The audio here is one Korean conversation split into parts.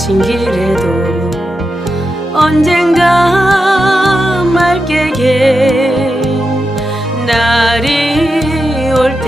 거친 길에도 언젠가 맑게 갠 날이 올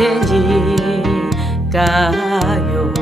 테니까요.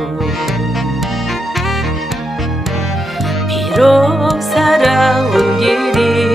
비록 살아온 길이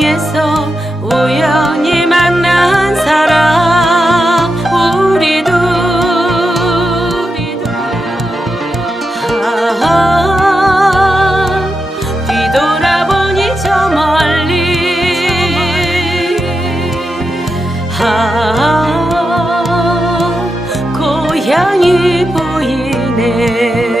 고향이 보이네.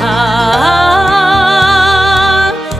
아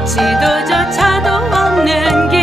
지도조차도 없는 길.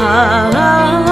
아,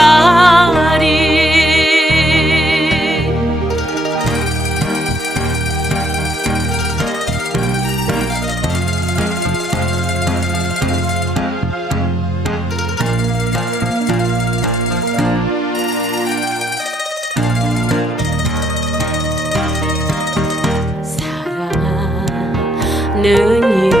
사랑하는 이와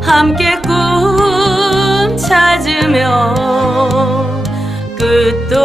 함께 꿈 찾으며 끝도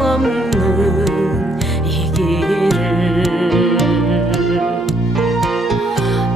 없는 이 길을.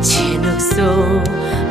진흙 속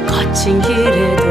거친 길에도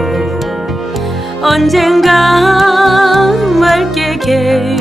언젠가 맑게 갠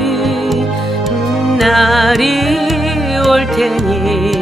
날이 올 테니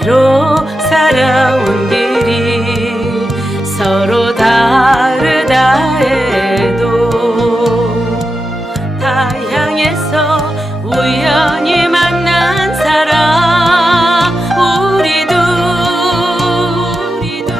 비록 살아온 길이 서로 다르다 해도 다양해서 우연히 만난 사람. 우리도 우리도.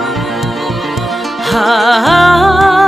하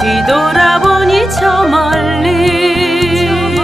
뒤돌아보니 저 멀리.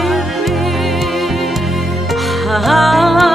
하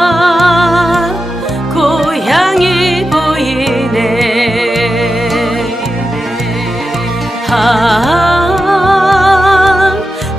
아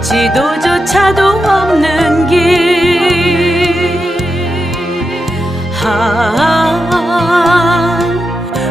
지도조차도 없는 길. 아,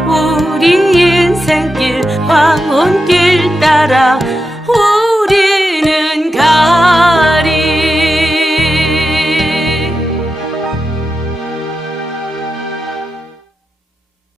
우리 인생길 황혼길 따라